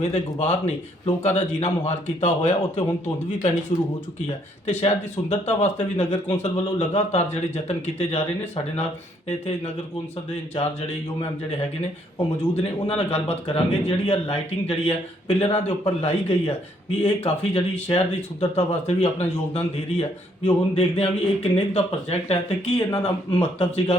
ਧੂਏ ਦੇ ਗੁਬਾਰ ਨੇ ਲੋਕਾਂ ਦਾ ਜੀਣਾ ਮੁਹਾਲ ਕੀਤਾ ਹੋਇਆ। ਉੱਥੇ ਹੁਣ ਧੁੰਦ ਵੀ ਪੈਣੀ ਸ਼ੁਰੂ ਹੋ ਚੁੱਕੀ ਹੈ ਤੇ ਸ਼ਹਿਰ ਦੀ ਸੁੰਦਰਤਾ ਵਾਸਤੇ ਵੀ ਨਗਰ ਕੌਂਸਲ ਵੱਲੋਂ ਲਗਾਤਾਰ ਜਿਹੜੇ ਯਤਨ ਕੀਤੇ ਜਾ ਰਹੇ ਨੇ, ਸਾਡੇ ਨਾਲ ਇੱਥੇ ਨਗਰ ਕੌਂਸਲ ਦੇ ਇੰਚਾਰਜ ਜਿਹੜੇ ਯੋ ਮੈਮ ਜਿਹੜੇ ਹੈਗੇ ਨੇ, ਉਹ ਮੌਜੂਦ ਨੇ। ਉਹਨਾਂ ਨਾਲ ਗੱਲਬਾਤ ਕਰਾਂਗੇ। ਜਿਹੜੀ ਆ ਲਾਈਟਿੰਗ ਜਿਹੜੀ ਹੈ ਪਿੱਲਰਾਂ ਦੇ ਉੱਪਰ ਲਾਈ ਗਈ ਹੈ ਵੀ ਇਹ ਕਾਫੀ ਜਿਹੜੀ ਸ਼ਹਿਰ ਦੀ ਸੁੰਦਰਤਾ ਵਾਸਤੇ ਵੀ ਆਪਣਾ ਯੋਗਦਾਨ ਦੇ ਰਹੀ ਹੈ ਵੀ ਹੁਣ ਦੇਖਦੇ ਹਾਂ ਵੀ ਇਹ ਕਿੰਨੇ ਕੁ ਦਾ ਪ੍ਰੋਜੈਕਟ ਹੈ ਤੇ ਕੀ ਇਹਨਾਂ ਦਾ ਮਹੱਤਵ ਸੀਗਾ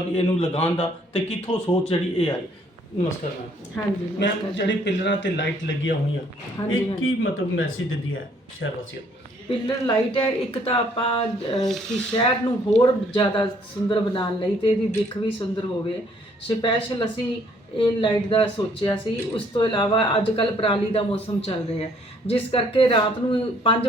ਵੀ ਇਹਨੂੰ ਲਗਾਉਣ ਦਾ ਤੇ ਕਿੱਥੋਂ ਸੋਚ ਜਿਹੜੀ ਇਹ ਆਈ। ਨਮਸਕਾਰ ਮੈਮ ਹਾਂਜੀ ਮੈਮ ਨਮਸਕਾਰ। ਜਿਹੜੀ ਪਿੱਲਰਾਂ ਤੇ ਲਾਈਟ ਲੱਗੀਆਂ ਹੋਈਆਂ ਹਾਂਜੀ, ਇਹ। ਕੀ ਮਤਲਬ ਮੈਸੇਜ ਦਿੰਦੀ ਹੈ ਸ਼ਹਿਰ ਵਾਸੀਆਂ ਨੂੰ ਪਿੱਲਰ ਲਾਈਟ ਹੈ ਇੱਕ ਤਾਂ ਆਪਾਂ ਅਹ, ਕਿ ਸ਼ਹਿਰ ਨੂੰ ਹੋਰ ਜ਼ਿਆਦਾ ਸੁੰਦਰ ਬਣਾਉਣ ਲਈ ਤੇ ਇਹਦੀ ਦਿੱਖ ਵੀ ਸੁੰਦਰ ਹੋਵੇ ਸਪੈਸ਼ਲ ਅਸੀਂ ਇਹ ਲਾਈਟ ਦਾ ਸੋਚਿਆ ਸੀ ਉਸ ਤੋਂ ਇਲਾਵਾ ਅੱਜ ਕੱਲ ਪਰਾਲੀ ਦਾ ਮੌਸਮ ਚੱਲ ਰਿਹਾ ਹੈ ਜਿਸ ਕਰਕੇ ਰਾਤ ਨੂੰ 5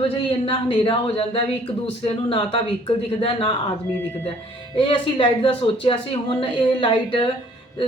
ਵਜੇ ਹੀ ਇੰਨਾ ਹਨੇਰਾ ਹੋ ਜਾਂਦਾ ਵੀ ਇੱਕ ਦੂਸਰੇ ਨੂੰ ਨਾ ਤਾਂ ਵਹੀਕਲ ਦਿਖਦਾ ਹੈ, ਨਾ ਆਦਮੀ ਦਿਖਦਾ ਹੈ। ਇਹ ਅਸੀਂ ਲਾਈਟ ਦਾ ਸੋਚਿਆ ਸੀ ਹੁਣ ਇਹ ਲਾਈਟ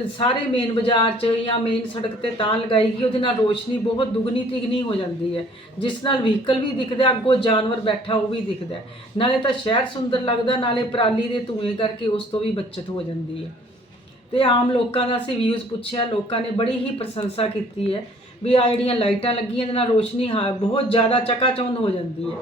ਸਾਰੇ ਮੇਨ ਬਾਜ਼ਾਰ 'ਚ ਜਾਂ ਮੇਨ ਸੜਕ ਤੇ ਤਾਂ ਲਗਾਈ ਗਈ, ਉਹਦੇ ਨਾਲ ਰੋਸ਼ਨੀ ਬਹੁਤ ਦੁਗਣੀ ਤਿਗਣੀ ਹੋ ਜਾਂਦੀ ਹੈ। ਜਿਸ ਨਾਲ ਵਹੀਕਲ ਵੀ ਦਿਖਦਾ, ਅੱਗੋਂ ਜਾਨਵਰ ਬੈਠਾ ਉਹ ਵੀ ਦਿਖਦਾ ਨਾਲੇ ਤਾਂ ਸ਼ਹਿਰ ਸੁੰਦਰ ਲੱਗਦਾ, ਨਾਲੇ ਪਰਾਲੀ ਦੇ ਧੂਏ ਕਰਕੇ ਉਸ ਤੋਂ ਵੀ ਬਚਤ ਹੋ ਜਾਂਦੀ ਹੈ। ਤੇ ਆਮ ਲੋਕਾਂ ਦਾ ਅਸੀਂ ਵਿਊਜ਼ ਪੁੱਛਿਆ, ਲੋਕਾਂ ਨੇ ਬੜੀ ਹੀ ਪ੍ਰਸ਼ੰਸਾ ਕੀਤੀ ਹੈ ਵੀ ਆ ਜਿਹੜੀਆਂ ਲਾਈਟਾਂ ਲੱਗੀਆਂ, ਇਹਦੇ ਨਾਲ ਰੋਸ਼ਨੀ ਹਾਂ, ਬਹੁਤ ਜ਼ਿਆਦਾ ਚਕਾਚੌਂਧ ਹੋ ਜਾਂਦੀ ਹੈ।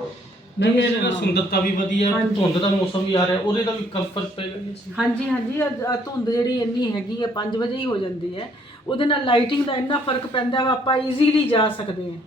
ਨਹੀਂ ਇਹਦੇ ਨਾਲ ਸੁੰਦਰਤਾ ਵੀ ਵਧੀਆ ਹਾਂਜੀ। ਧੁੰਦ ਦਾ ਮੌਸਮ ਵੀ ਆ ਰਿਹਾ ਉਹਦੇ ਦਾ ਵੀ ਕੰਫਰਟ ਪਏਗਾ ਜੀ ਅਸੀਂ। ਹਾਂਜੀ ਹਾਂਜੀ ਆਹ ਧੁੰਦ ਜਿਹੜੀ ਇੰਨੀ ਹੈਗੀ ਹੈ 5 ਵਜੇ ਹੀ ਹੋ ਜਾਂਦੀ ਹੈ ਉਹਦੇ ਨਾਲ ਲਾਈਟਿੰਗ ਦਾ ਇੰਨਾ ਫ਼ਰਕ ਪੈਂਦਾ ਵਾ ਆਪਾਂ ਈਜ਼ੀਲੀ ਜਾ ਸਕਦੇ ਹਾਂ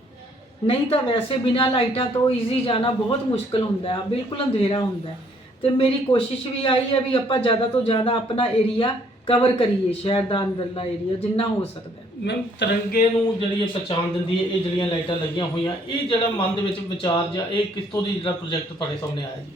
ਨਹੀਂ ਤਾਂ ਵੈਸੇ ਬਿਨਾਂ ਲਾਈਟਾਂ ਤੋਂ ਈਜ਼ੀ ਜਾਣਾ ਬਹੁਤ ਮੁਸ਼ਕਲ ਹੁੰਦਾ ਹੈ ਬਿਲਕੁਲ ਅੰਧੇਰਾ ਹੁੰਦਾ ਹੈ ਤੇ ਮੇਰੀ ਕੋਸ਼ਿਸ਼ ਵੀ ਆਈ ਹੈ ਵੀ ਆਪਾਂ ਜ਼ਿਆਦਾ ਤੋਂ ਜ਼ਿਆਦਾ ਆਪਣਾ ਏਰੀਆ ਕਵਰ ਕਰੀਏ ਸ਼ਹਿਰ ਦਾ ਅੰਦਰਲਾ ਏਰੀਆ ਜਿੰਨਾ ਹੋ ਸਕਦਾ ਹੈ। ਮੈਮ ਤਿਰੰਗੇ ਨੂੰ ਜਿਹੜੀ ਇਹ ਪਛਾਣ ਦਿੰਦੀ ਹੈ ਇਹ ਜਿਹੜੀਆਂ ਲਾਈਟਾਂ ਲੱਗੀਆਂ ਹੋਈਆਂ ਇਹ ਜਿਹੜਾ ਮਨ ਦੇ ਵਿੱਚ ਵਿਚਾਰ ਜਾਂ ਇਹ ਕਿੱਥੋਂ ਦੀ ਜਿਹੜਾ ਪ੍ਰੋਜੈਕਟ ਤੁਹਾਡੇ ਸਾਹਮਣੇ ਆਇਆ ਜੀ?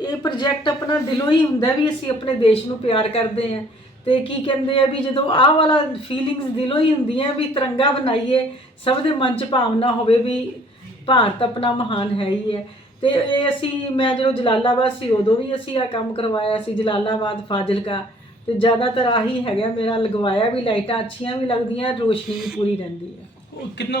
ਇਹ ਪ੍ਰੋਜੈਕਟ ਆਪਣਾ ਦਿਲੋਂ ਹੀ ਹੁੰਦਾ ਵੀ ਅਸੀਂ ਆਪਣੇ ਦੇਸ਼ ਨੂੰ ਪਿਆਰ ਕਰਦੇ ਹਾਂ। ਤੇ ਕੀ ਕਹਿੰਦੇ ਆ ਵੀ ਜਦੋਂ ਆਹ ਵਾਲਾ ਫੀਲਿੰਗਸ ਦਿਲੋਂ ਹੀ ਹੁੰਦੀਆਂ ਵੀ ਤਿਰੰਗਾ ਬਣਾਈਏ ਸਭ ਦੇ ਮਨ 'ਚ ਭਾਵਨਾ ਹੋਵੇ ਵੀ ਭਾਰਤ ਆਪਣਾ ਮਹਾਨ ਹੈ ਹੀ ਹੈ। ਤੇ ਇਹ ਅਸੀਂ ਮੈਂ ਜਦੋਂ ਜਲਾਲਾਬਾਦ ਸੀ ਉਦੋਂ ਵੀ ਅਸੀਂ ਆ ਕੰਮ ਕਰਵਾਇਆ ਸੀ ਜਲਾਲਾਬਾਦ ਫਾਜ਼ਿਲਕਾ। ਤੇ ਜ਼ਿਆਦਾਤਰ ਆਹੀ ਹੈਗਾ ਮੇਰਾ ਲਗਵਾਇਆ ਵੀ ਲਾਈਟਾਂ ਅੱਛੀਆਂ ਵੀ ਲੱਗਦੀਆਂ ਰੋਸ਼ਨੀ ਵੀ ਪੂਰੀ ਰਹਿੰਦੀ ਹੈ ਉਹ ਕਿੰਨਾ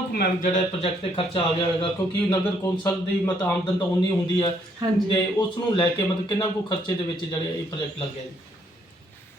ਕੁ ਮੈਮ ਜਿਹੜਾ ਪ੍ਰੋਜੈਕਟ ਤੇ ਖਰਚਾ ਆ ਗਿਆ ਹੋਵੇਗਾ ਕਿਉਂਕਿ ਨਗਰ ਕੌਂਸਲ ਦੀ ਮਤ ਆਮਦਨ ਤਾਂ ਉਨੀ ਹੁੰਦੀ ਹੈ ਹਾਂਜੀ। ਤੇ ਉਸ ਨੂੰ ਲੈ ਕੇ ਮਤਲਬ ਕਿੰਨਾ ਕੁ ਖਰਚੇ ਦੇ ਵਿੱਚ ਜਿਹੜੇ ਇਹ ਪ੍ਰੋਜੈਕਟ ਲੱਗਿਆ ਜੀ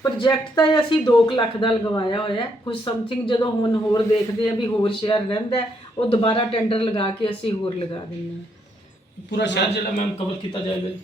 ਪ੍ਰੋਜੈਕਟ ਤਾਂ ਇਹ ਅਸੀਂ 2 ਲੱਖ ਦਾ ਲਗਵਾਇਆ ਹੋਇਆ ਹੈ ਕੁਝ ਸਮਥਿੰਗ ਜਦੋਂ ਹੁਣ ਹੋਰ ਦੇਖਦੇ ਆ ਵੀ ਹੋਰ ਸ਼ੇਅਰ ਰਹਿੰਦਾ ਹੈ, ਉਹ ਦੁਬਾਰਾ ਟੈਂਡਰ ਲਗਾ ਕੇ ਅਸੀਂ ਹੋਰ ਲਗਾ ਦਿੰਦੇ ਹਾਂ ਪੂਰਾ ਸ਼ਹਿਰ ਜਿਹੜਾ ਮੈਮ ਕਵਰ ਕੀਤਾ ਜਾਏਗਾ ਜੀ?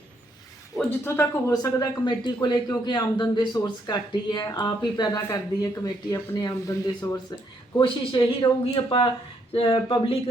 ਉਹ ਜਿੱਥੋਂ ਤੱਕ ਹੋ ਸਕਦਾ ਕਮੇਟੀ ਕੋਲੇ ਕਿਉਂਕਿ ਆਮਦਨ ਦੇ ਸੋਰਸ ਘੱਟ ਹੀ ਹੈ। ਆਪ ਹੀ ਪੈਦਾ ਕਰਦੀ ਹੈ ਕਮੇਟੀ ਆਪਣੇ ਆਮਦਨ ਦੇ ਸੋਰਸ ਕੋਸ਼ਿਸ਼ ਇਹੀ ਰਹੂਗੀ ਆਪਾਂ ਪਬਲਿਕ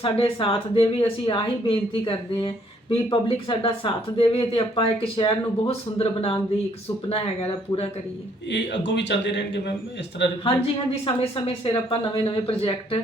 ਸਾਡੇ ਸਾਥ ਦੇਵੇ ਅਸੀਂ ਆਹੀ ਬੇਨਤੀ ਕਰਦੇ ਹਾਂ ਵੀ ਪਬਲਿਕ ਸਾਡਾ ਸਾਥ ਦੇਵੇ ਤੇ ਆਪਾਂ ਇੱਕ ਸ਼ਹਿਰ ਨੂੰ ਬਹੁਤ ਸੁੰਦਰ ਬਣਾਉਣ ਦੀ ਇੱਕ ਸੁਪਨਾ ਹੈਗਾ ਦਾ ਪੂਰਾ ਕਰੀਏ। ਇਹ ਅੱਗੋਂ ਵੀ ਚੱਲਦੇ ਰਹਿਣਗੇ ਮੈਮ ਇਸ ਤਰ੍ਹਾਂ ਦੇ ਹਾਂਜੀ ਹਾਂਜੀ ਸਮੇਂ-ਸਮੇਂ ਸਿਰ ਆਪਾਂ ਨਵੇਂ-ਨਵੇਂ ਪ੍ਰੋਜੈਕਟ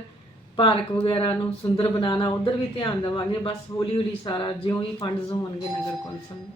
ਪਾਰਕ ਵਗੈਰਾ ਨੂੰ ਸੁੰਦਰ ਬਣਾਉਣਾ ਉਧਰ ਵੀ ਧਿਆਨ ਦੇਵਾਂਗੇ। ਬਸ ਹੌਲੀ-ਹੌਲੀ ਸਾਰਾ ਜਿਉਂ ਹੀ ਫੰਡਸ ਹੋਣਗੇ ਨਗਰ ਕੌਂਸਲ ਨੂੰ।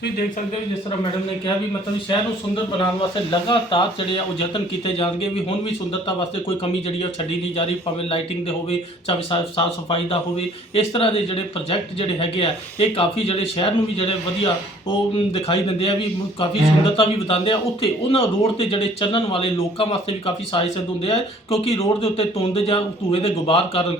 ਤੁਸੀਂ ਦੇਖ ਸਕਦੇ ਹੋ ਜਿਸ ਤਰ੍ਹਾਂ ਮੈਡਮ ਨੇ ਕਿਹਾ ਵੀ ਮਤਲਬ ਸ਼ਹਿਰ ਨੂੰ ਸੁੰਦਰ ਬਣਾਉਣ ਵਾਸਤੇ ਲਗਾਤਾਰ ਜਿਹੜੇ ਆ ਉਹ ਯਤਨ ਕੀਤੇ ਜਾਣਗੇ ਵੀ ਹੁਣ ਵੀ ਸੁੰਦਰਤਾ ਵਾਸਤੇ ਕੋਈ ਕਮੀ ਜਿਹੜੀ ਆ ਉਹ ਛੱਡੀ ਨਹੀਂ ਜਾ ਰਹੀ ਭਾਵੇਂ ਲਾਈਟਿੰਗ ਦੇ ਹੋਵੇ ਚਾਹੇ ਸਾਫ਼ ਸਫ਼ਾਈ ਦਾ ਹੋਵੇ। ਇਸ ਤਰ੍ਹਾਂ ਦੇ ਜਿਹੜੇ ਪ੍ਰੋਜੈਕਟ ਜਿਹੜੇ ਹੈਗੇ ਆ ਇਹ ਕਾਫੀ ਜਿਹੜੇ ਸ਼ਹਿਰ ਨੂੰ ਵੀ ਜਿਹੜੇ ਵਧੀਆ ਉਹ ਦਿਖਾਈ ਦਿੰਦੇ ਆ ਵੀ ਕਾਫੀ ਸੁੰਦਰਤਾ ਵੀ ਬਤਾਉਂਦੇ ਆ। ਉੱਥੇ ਉਹਨਾਂ ਰੋਡ ਤੇ ਜਿਹੜੇ ਚੱਲਣ ਵਾਲੇ ਲੋਕਾਂ ਵਾਸਤੇ ਵੀ ਕਾਫੀ ਸਹਾਇਕ ਸਿੱਧ ਹੁੰਦੇ ਆ ਕਿਉਂਕਿ ਰੋਡ ਦੇ ਉੱਤੇ ਧੁੰਦ ਜਾਂ ਧੂਏ ਦੇ ਗੁਬਾਰ ਕਾਰਨ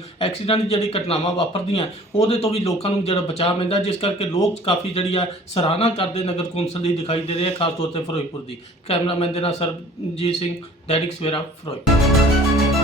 ਐਕਸੀਡੈਂਟ ਜਿਹੜੀ ਘਟਨਾਵਾਂ ਵਾਪਰਦੀਆਂ ਉਹਦੇ ਤੋਂ ਵੀ ਲੋਕਾਂ ਨੂੰ ਜਿਹੜਾ ਬਚਾਅ ਮਿਲਦਾ ਜਿਸ ਕਰਕੇ ਲੋਕ ਕਾਫੀ ਜਿਹੜੀ ਆ ਸਰਾਹਨਾ ਕਰਦੇ ਨਗਰ ਕੌਂਸਲ ਦੀ ਦਿਖਾਈ ਦੇ ਰਹੇ ਆ ਖਾਸ ਤੌਰ ਤੇ ਫਿਰੋਜ਼ਪੁਰ ਦੀ। ਕੈਮਰਾਮੈਨ ਦੇ ਨਾਲ ਸਰਬਜੀਤ ਸਿੰਘ ਡੈਡਿਕ ਸਵੇਰਾ ਫਿਰੋਜ਼ਪੁਰ।